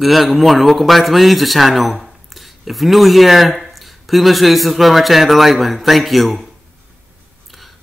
Good morning. Welcome back to my YouTube channel. If you're new here, please make sure you subscribe my channel and the like button. Thank you.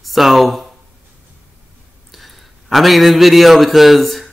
So, I'm making this video because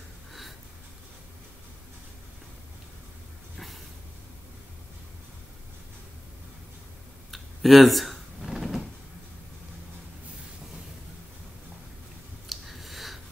because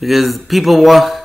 because people want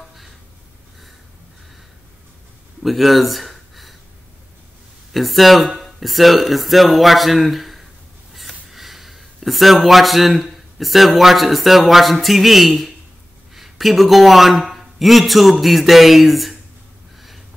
because instead of instead of, instead of watching instead of watching instead of watching instead of watching TV, people go on YouTube these days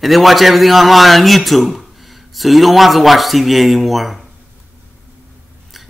and they watch everything online on YouTube. So you don't want to watch TV anymore.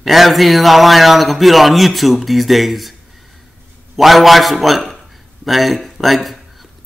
Now everything is online on the computer on YouTube these days. Why watch what like like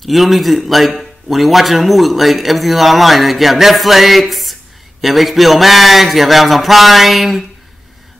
you don't need to like when you're watching a movie, like everything's online. Like you have Netflix, you have HBO Max, you have Amazon Prime.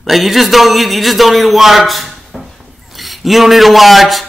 Like you just don't you, you just don't need to watch. You don't need to watch.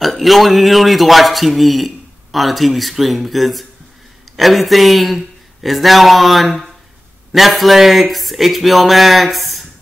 Uh, you don't you don't need to watch TV on a TV screen because everything is now on Netflix, HBO Max,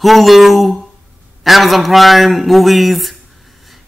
Hulu. Amazon Prime movies.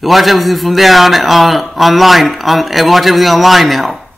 You watch everything from there on, on online. On you watch everything online now.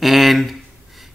And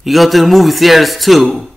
you go to the movie theaters too.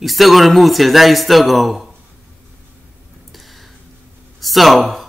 You still go to the movie theaters. That you still go. So.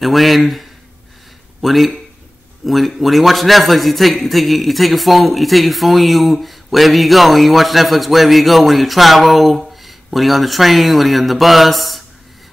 And when when he when when you watch Netflix, you take you take you take your phone you take your phone you wherever you go, and you watch Netflix wherever you go. When you travel, when you're on the train, when you're on the bus,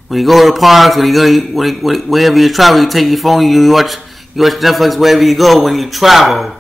when you go to the parks, when you go when, you, when wherever you travel, you take your phone. You watch you watch Netflix wherever you go when you travel.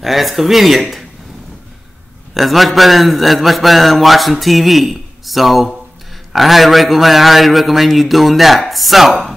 That's convenient. That's much better than that's much better than watching TV. So I highly recommend I highly recommend you doing that. So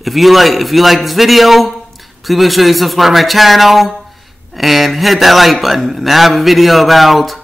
if you like if you like this video, please make sure you subscribe to my channel and hit that like button. And I have a video about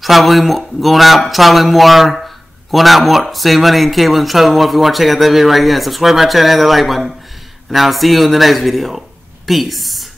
traveling, going out, traveling more, going out more, saving money in cable and traveling more. If you want to check out that video right here, subscribe to my channel and hit that like button. And I'll see you in the next video. Peace.